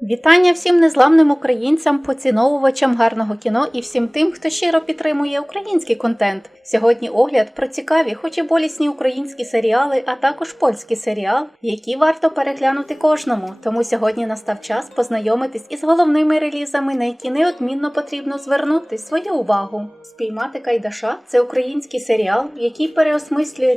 Вітання всім незламним українцям, поціновувачам гарного кіно і всім тим, хто щиро підтримує український контент. Сьогодні огляд про цікаві, хоч і болісні українські серіали, а також польський серіал, які варто переглянути кожному. Тому сьогодні настав час познайомитись із головними релізами, на які неодмінно потрібно звернути свою увагу. Спіймати Кайдаша це український серіал, який переосмислює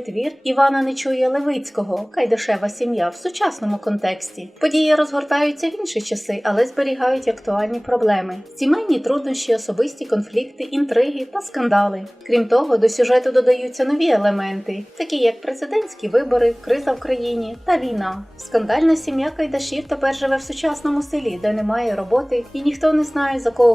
твір Івана Нечуя Левицького Кайдашева сім'я в сучасному контексті. Події розгортаються в інші часи, але зберігають актуальні проблеми: сімейні труднощі, особисті конфлікти, інтриги та скандали. Крім того, до сюжету додаються нові елементи, такі як президентські вибори, криза в країні та війна. Скандальна сім'я Кайдашів тепер живе в сучасному селі, де немає роботи, і ніхто не знає за кого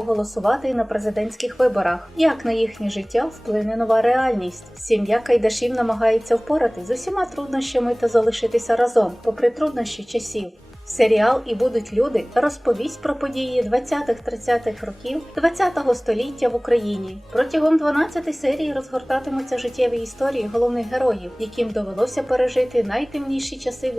голосувати на президентських виборах. Як на їхнє життя вплине нова реальність? Сім'я Кайдашів намагається впорати з усіма труднощами та залишитися разом, попри труднощі часів. Серіал і будуть люди розповість про події 20-30-х років 20-го століття в Україні. Протягом 12 серій розгортатимуться життєві історії головних героїв, яким довелося пережити найтемніші часи в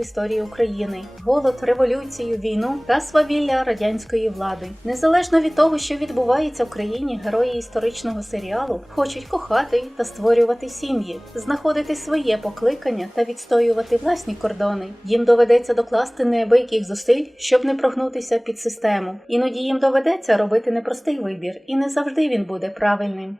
історії України: голод, революцію, війну та свавілля радянської влади. Незалежно від того, що відбувається в країні, герої історичного серіалу хочуть кохати та створювати сім'ї, знаходити своє покликання та відстоювати власні кордони. Їм доведеться докласти неабияких зусиль, щоб не прогнутися під систему. Іноді їм доведеться робити непростий вибір, і не завжди він буде правильним.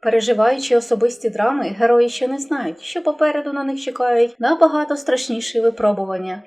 Переживаючи особисті драми, герої ще не знають, що попереду на них чекають набагато страшніші випробування.